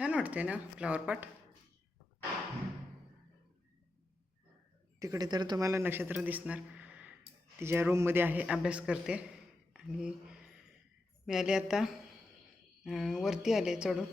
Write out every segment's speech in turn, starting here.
छान वाटते ना फ्लॉवरपॉट तिकडे तर तुम्हाला नक्षत्र दिसणार. तिच्या रूममध्ये आहे अभ्यास करते. आणि मी आले आता वरती आले चढून.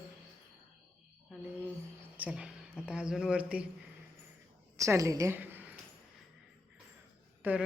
आणि चला आता अजून वरती चाललेली आहे. तर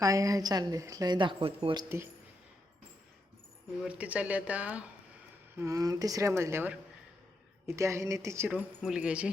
काय आहे चाललेलं लय दाखवत वरती. मी वरती चालले आता तिसऱ्या मजल्यावर. इथे आहे नीतीची रूम मुलग्याची.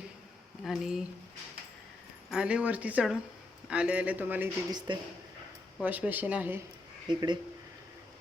आणि आले वरती चढून. आले आले तुम्हाला इथे दिसतंय. वॉश बेसिन आहे इकडे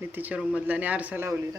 नीतीच्या रूममधला आणि आरसा लावलेला.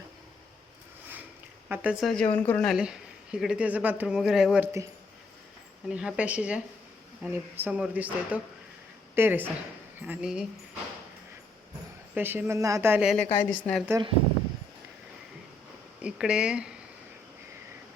आताच जेवण करून आले. इकडे त्याचं बाथरूम वगैरे आहे वरती. आणि हा पॅसेज आहे. आणि समोर दिसतोय तो टेरेस आहे. आणि पॅसेजमधनं आता आले आले काय दिसणार तर इकडे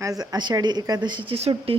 आज आषाढी एकादशीची सुट्टी.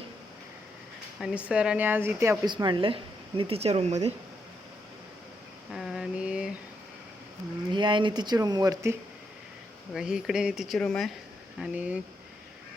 आणि सर आणि आज इथे ऑफिस मांडलं आहे नीतीच्या रूममध्ये आणि ही आहे नीतीची रूमवरती बघा ही इकडे नीतीची रूम आहे. आणि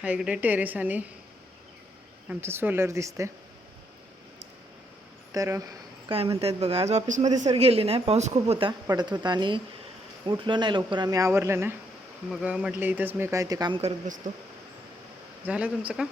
हा इकडे टेरेस आणि आमचं सोलर दिसतंय. तर काय म्हणतात बघा आज ऑफिसमध्ये सर गेली नाही पाऊस खूप होता पडत होता. आणि उठलो नाही लवकर आम्ही आवरलं नाही. मग म्हटलं इथंच मी काय ते काम करत बसतो. झालं तुमचं काम?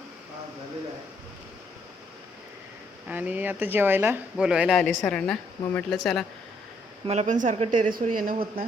आणि आता जेवायला बोलवायला आले सरांना. मग म्हटलं चला. मला पण सारखं टेरेसवर येणं होत ना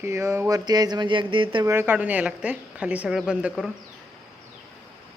की वरती यायचं म्हणजे अगदी तर वेळ काढून यायला लागते. खाली सगळं बंद करून.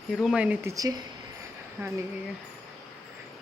ही रूम आहे नीतीची. आणि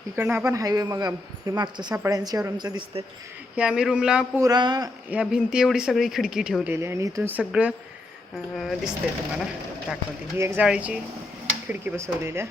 इकडनं आपण हायवे मग हे मागचं सापळ्यांची रूमचं दिसतं हे आम्ही रूमला पुरा ह्या भिंती एवढी सगळी खिडकी ठेवलेली आहे आणि इथून सगळं दिसतंय तुम्हाला. दाखवते. ही एक जाळीची खिडकी बसवलेली आहे.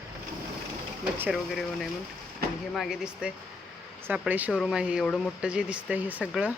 मच्छर वगैरे होऊ नये म्हणून. आणि हे मागे दिसतंय. सापळे शोरूम आहे. एवढं मोठं जे दिसतं हे सगळं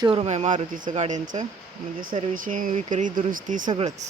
शोरूम आहे मारुतीचं गाड्यांचं. म्हणजे सर्व्हिसिंग विक्री दुरुस्ती सगळंच.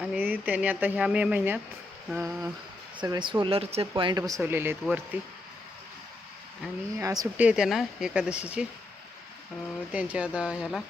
आणि त्यांनी आता ह्या मे महिन्यात सगळे सोलरचे पॉईंट बसवलेले आहेत वरती. आणि आज सुट्टी आहे त्यांना एकादशीची. त्यांच्या आता ह्याला.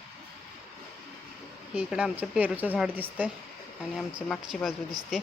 हे इकडं आमचं पेरूचं झाड दिसतंय आणि आमचं मागची बाजू दिसते.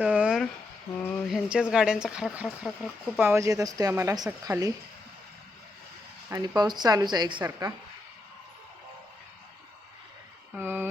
तर ह्यांच्याच गाड्यांचा खरा खरा खरा खरा खूप आवाज येत असतो आम्हाला असं खाली. आणि पाऊस चालूच आहे एकसारखा.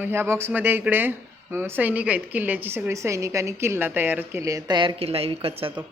ह्या बॉक्समध्ये इकडे सैनिक आहेत किल्ल्याची सगळी सैनिकांनी किल्ला तयार केले तयार केला आहे विकतचा तो.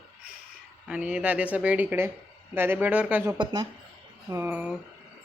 आणि दाद्याचा बेड इकडे. दाद्या बेडवर का झोपत ना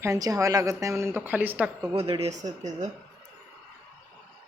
फॅनची हवा लागत नाही म्हणून तो खालीच टाकतो गोदडी असं त्याचं.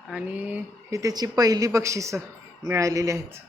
आणि ही त्याची पहिली बक्षिसं मिळालेली आहेत.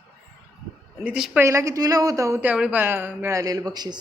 नितीश पहिला कितवीला होता हो त्यावेळी बा मिळालेलं बक्षीस?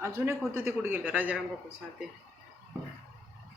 अजून एक होतं ते कुठे गेलं? राजाराम बापू ते.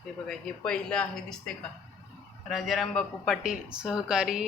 हे बघा हे पहिलं आहे दिसते का? राजाराम बापू पाटील सहकारी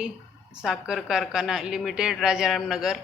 साखर कारखाना लिमिटेड राजाराम नगर.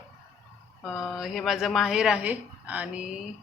हे माझं माहेर आहे आणि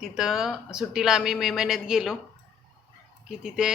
तिथं सुट्टीला आम्ही मे महिन्यात गेलो की तिथे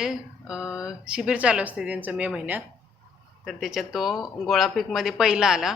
शिबिर चालू असते त्यांचं मे महिन्यात. तर त्याच्यात तो गोळाफेकमध्ये पहिला आला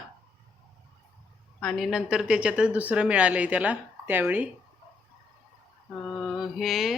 आणि नंतर त्याच्यातच दुसरं मिळालं आहे त्याला त्यावेळी. हे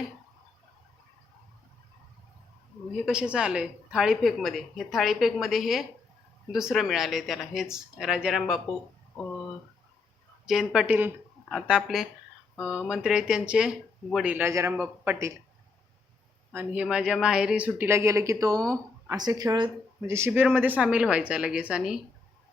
हे कशाचं आलं आहे थाळीफेकमध्ये हे थाळीफेकमध्ये हे दुसरं मिळालं आहे त्याला. हेच राजाराम बापू जयंत पाटील आता आपले मंत्री आहेत त्यांचे वडील राजाराम बापू पाटील. आणि हे माझ्या माहेरी सुट्टीला गेलं की तो असे खेळत म्हणजे शिबिरमध्ये सामील व्हायचा लगेच आणि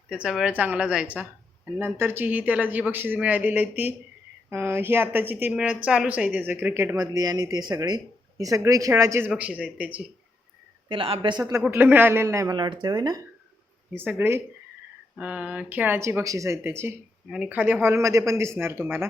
त्याचा वेळ चांगला जायचा. आणि नंतरची ही त्याला जी बक्षीस मिळालेली आहे ती ही आताची ती मिळत चालूच आहे त्याचं क्रिकेटमधली आणि ते सगळे. ही सगळी खेळाचीच बक्षीस आहेत त्याची. त्याला अभ्यासातलं कुठलं मिळालेलं नाही मला वाटतं होय ना? ही सगळी खेळाची बक्षीस आहेत त्याची. आणि खाली हॉलमध्ये पण दिसणार तुम्हाला.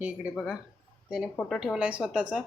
हे इकडे बघा. त्याने फोटो ठेवला आहे स्वतःचा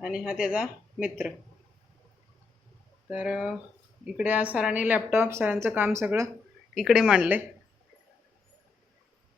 आणि हा त्याचा मित्र. तर इकडे आज सरांनी लॅपटॉप सरांचं काम सगळं इकडे मांडलं आहे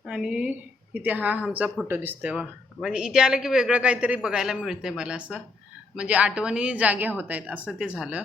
आणि इथे हा आमचा फोटो दिसतोय वा म्हणजे इथे आलं की वेगळं काहीतरी बघायला मिळतंय मला असं. म्हणजे आठवणी जाग्या होत आहेत असं ते झालं.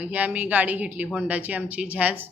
ही आम्ही गाडी घेतली होंडाची आमची झॅज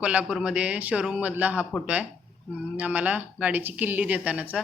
कोल्हापूरमध्ये शोरूममधला हा फोटो आहे. आम्हाला गाडीची किल्ली देतानाचा.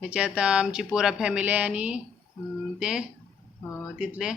ह्याच्यात आमची पोरा फॅमिली आहे आणि ते तिथले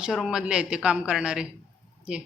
शोरूममधले आहेत ते काम करणारे. हे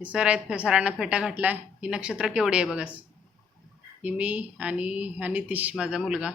हे सर आहेत फे- सरांना फेटा घातला आहे ही नक्षत्र केवढी आहे बघास ही मी आणि हा नितीश माझा मुलगा.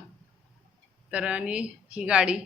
तर आणि ही गाडी.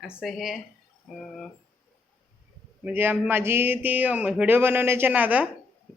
असं हे म्हणजे माझी ती व्हिडिओ बनवण्याच्या नादा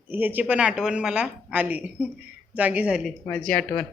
ह्याची पण आठवण मला आली. जागी झाली माझी आठवण.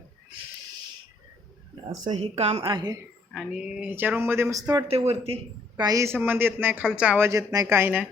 असं हे काम आहे. आणि ह्याच्या रूममध्ये मस्त वाटते वरती. काही संबंध येत नाही खालचा आवाज येत नाही काही नाही.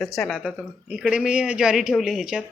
तर चला आता तो इकडे मी ज्वारी ठेवली ह्याच्यात.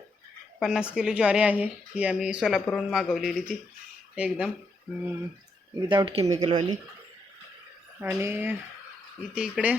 पन्नास किलो ज्वारी आहे ही आम्ही सोलापूरहून मागवलेली ती एकदम. विदाऊट केमिकलवाली आणि इथे इकडे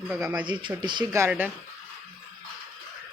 बघा माझी छोटीशी गार्डन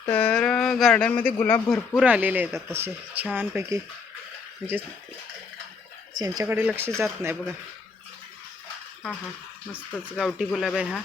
तर गार्डनमध्ये गुलाब भरपूर आलेले आहेत आता तसे छानपैकी. म्हणजे त्यांच्याकडे लक्ष जात नाही बघा. हां हां मस्तच गावठी गुलाब आहे हा.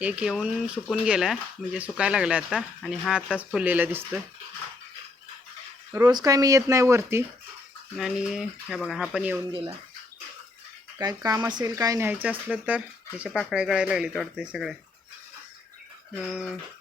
एक येऊन सुकून गेला आहे म्हणजे सुकायला लागला आता. आणि हा आताच फुललेला दिसतोय. रोज काय मी येत नाही वरती. आणि ह्या बघा हा पण येऊन गेला. काय काम असेल काय न्यायचं असलं तर ह्याच्या पाकळ्या गळायला लागलीत वाटतं सगळ्या.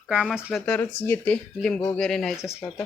काम असलं तरच येते लिंबू वगैरे न्यायचं असलं तर.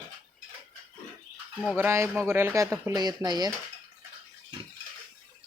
मोगरा आहे मोगऱ्याला काय आता फुलं येत नाही आहेत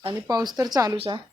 आणि पाऊस तर चालूच आहे.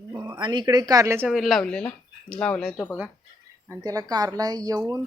हो, आणि इकडे कारल्याचा वेल लावलेला लावला आहे तो बघा. आणि त्याला कारला येऊन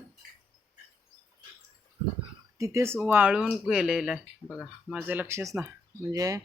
तिथेच वाळून गेलेलं आहे. बघा माझं लक्षच ना म्हणजे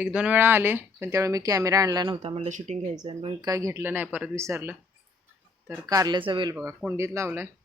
एक दोन वेळा आले पण त्यावेळी मी कॅमेरा आणला नव्हता. म्हणलं शूटिंग घ्यायचं आणि मग काय घेतलं नाही परत विसरलं. तर कारल्याचा वेल बघा कोंडीत लावला आहे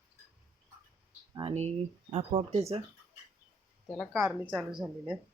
आणि आपोआप त्याचं त्याला कारली चालू झालेली आहे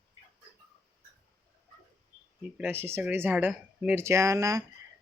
इकडे अशी सगळी झाडं मिरच्यांना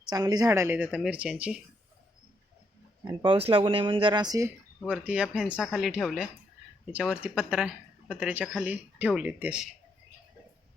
चांगली झाडं आली आहेत आता मिरच्यांची. आणि पाऊस लागू नये म्हणून जरा अशी वरती या फेन्साखाली ठेवल्या. त्याच्यावरती पत्रा पत्र्याच्या खाली ठेवलेत ते अशी.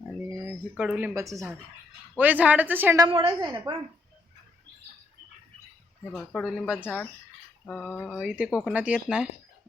आणि हे कडुलिंबाचं झाड. ओय झाडाचं शेंडा मोडायचा आहे ना पण? हे बघा कडुलिंबाचं झाड. इथे कोकणात येत नाही.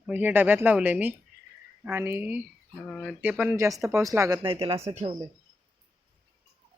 हे डब्यात लावलं आहे मी. आणि ते पण जास्त पाऊस लागत नाही त्याला असं ठेवलं आहे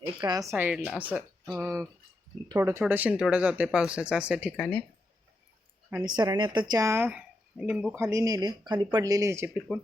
एका साईडला असं थोडं थोडं शिंतोडं जातं आहे पावसाचं अशा ठिकाणी. आणि सरांनी आता चहा लिंबू खाली नेले खाली पडलेले ह्याचे पिकून.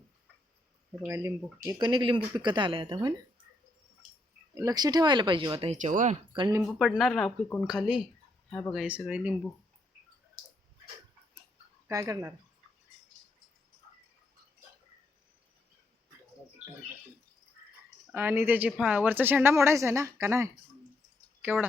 हे बघा लिंबू. एकूण एक लिंबू पिकत आलं आहे आता ना? लक्ष ठेवायला पाहिजे हो आता ह्याच्यावर. कारण लिंबू पडणार ना पिकून खाली. हा बघा हे सगळे लिंबू. काय करणार? आणि त्याची फा वरचा शेंडा मोडायचा आहे ना का नाही? केवढा?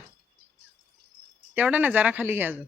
तेवढा ना जरा खाली घ्या अजून.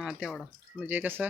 हां तेवढा. म्हणजे कसं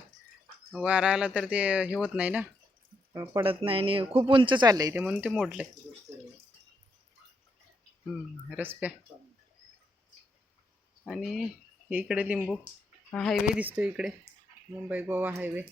वारा आला तर ते हे होत नाही ना. पडत नाही आणि खूप उंच चाललं आहे ते म्हणून ते मोडलं आहे रस्प्या आणि इकडे लिंबू. हा हायवे दिसतो इकडे. मुंबई गोवा हायवे.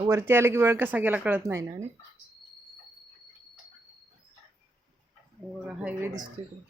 वरती आलं की वेळ कसा गेला कळत नाही ना आणि? हायवे दिसतो इकडे.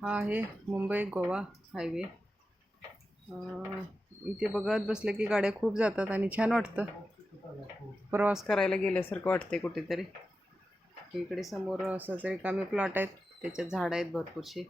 हा आहे मुंबई गोवा हायवे. इथे बघत बसलं की गाड्या खूप जातात आणि छान वाटतं. प्रवास करायला गेल्यासारखं वाटतंय कुठेतरी. इकडे समोर असं तरी रिकामे प्लॉट आहेत. त्याच्यात झाडं आहेत भरपूरशी.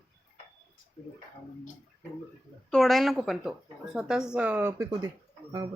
तोडायला नको पण तो. स्वतःच पिकू दे.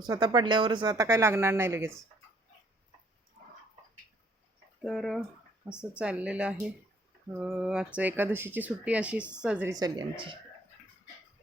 स्वतः पडल्यावरच आता काय लागणार नाही लगेच. तर असं चाललेलं आहे. आजचं एकादशीची सुट्टी अशी साजरी चालली आमची.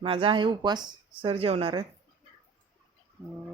माझा आहे उपवास सर जेवणार आहे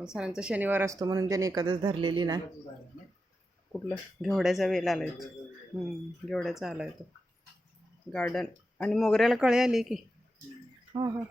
सरांचा शनिवार असतो म्हणून त्याने एकादश धरलेली नाही. कुठलं? घेवड्याचा वेल आला आहे घेवड्याचा आला आहे तो. गार्डन. आणि मोगऱ्याला कळे आली की. हां हां.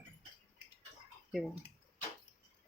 हे बघा.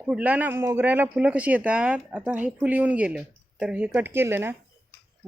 खुडला ना मोगऱ्याला फुलं कशी येतात? आता हे फुल येऊन गेलं. तर हे कट केलं ना?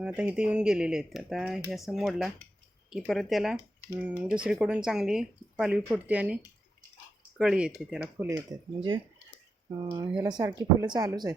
आता इथे येऊन गेलेले आहेत. आता हे असं मोडला. की परत त्याला दुसरीकडून चांगली पालवी फुटते आणि कळी येते त्याला फुलं येतात. म्हणजे ह्याला सारखी फुलं चालूच आहेत.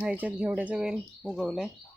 हा ह्याच्यात घेवड्याचा वेल उगवला आहे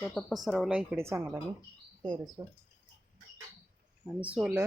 तो आता पसरवला इकडे चांगला मी टेरेसवर. आणि सोलर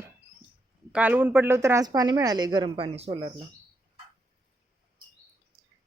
काल ऊन पडलं तर आज पाणी मिळाले गरम पाणी सोलरला.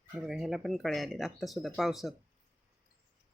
हे बघा ह्याला पण कळे आलेत. आत्तासुद्धा पावसात.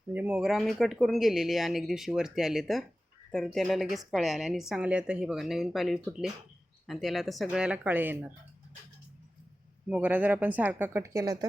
म्हणजे मोगरा मी कट करून गेलेली आहे अनेक दिवशी वरती आले तर. तर त्याला लगेच कळे आले. आणि चांगले आता हे बघा नवीन पालवी फुटले. आणि त्याला आता सगळ्याला कळे येणार. मोगरा जर आपण सारखा कट केला तर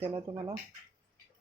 त्याला तुम्हाला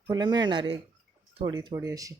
फुलं मिळणार आहे थोडी थोडी अशी.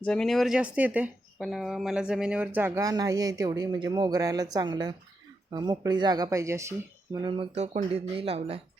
जमिनीवर जास्त येते पण मला जमिनीवर जागा नाही आहे तेवढी. म्हणजे मोगऱ्याला चांगलं मोकळी जागा पाहिजे अशी. म्हणून मग तो कुंडीत मी लावला आहे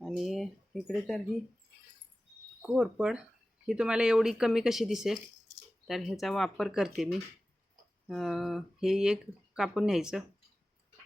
आणि इकडे तर ही कोरपड. ही तुम्हाला एवढी कमी कशी दिसेल? तर ह्याचा वापर करते मी. हे एक कापून न्यायचं.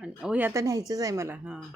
आणि हो हे आता न्यायचंच आहे मला हां.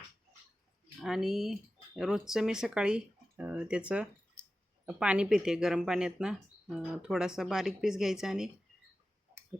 आणि रोजचं मी सकाळी त्याचं पाणी पिते गरम पाण्यातनं. थोडासा बारीक पीस घ्यायचा आणि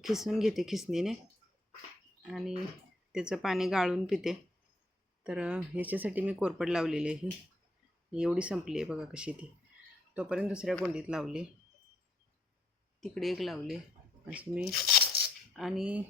खिसून घेते खिसणीने. आणि त्याचं पाणी गाळून पिते. तर ह्याच्यासाठी मी कोरपड लावलेली आहे ही. एवढी संपली आहे बघा कशी ती. तोपर्यंत दुसऱ्या कोंडीत लावली. तिकडे एक लावले. असं मी. आणि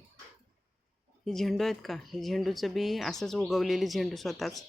हे झेंडू आहेत का? हे झेंडूचं बी असंच उगवलेली झेंडू स्वतःच.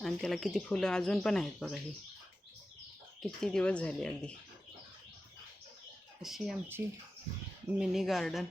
आणि त्याला किती फुलं अजून पण आहेत बघा ही. किती दिवस झाले अगदी. अशी आमची मिनी गार्डन.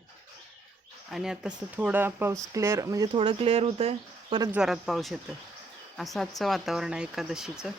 आणि आता असं थोडा पाऊस क्लिअर म्हणजे थोडं क्लिअर होतं आहे परत जोरात पाऊस येतं असं आजचं वातावरण आहे एकादशीचं.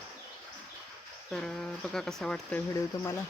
तर बघा कसा वाटतं व्हिडिओ तुम्हाला.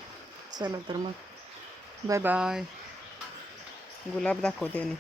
चला तर मग. बाय बाय गुलाब दाखवते आणि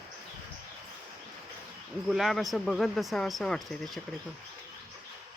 गुलाब असं बघत बसावं असं वाटतं त्याच्याकडे पण.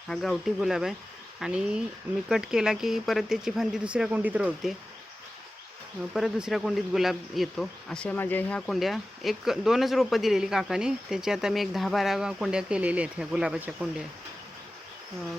हा गावठी गुलाब आहे. आणि मी कट केला की परत त्याची फांदी दुसऱ्या कोंडीत रोवते. परत दुसऱ्या कोंडीत गुलाब येतो. अशा माझ्या ह्या कोंड्या एक दोनच रोपं दिलेली काकाने. त्याची आता मी एक दहा बारा कोंड्या केलेल्या आहेत ह्या गुलाबाच्या कोंड्या.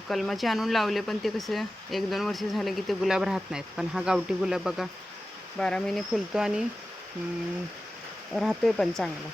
कलमाचे आणून लावले पण ते कसं एक दोन वर्ष झाले की ते गुलाब राहत नाहीत. पण हा गावठी गुलाब बघा. बारा महिने फुलतो आणि राहतो राहतोय पण चांगला.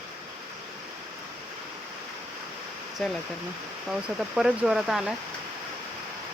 चला तर मग. पाऊस आता परत जोरात आला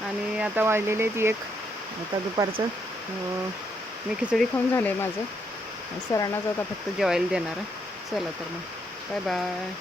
आणि आता वाजलेले आहेत एक आता दुपारचं. मी खिचडी खाऊन झालं आहे माझं सरांनाच आता फक्त जेवायला देणार आहे. चला तर मग. Bye bye.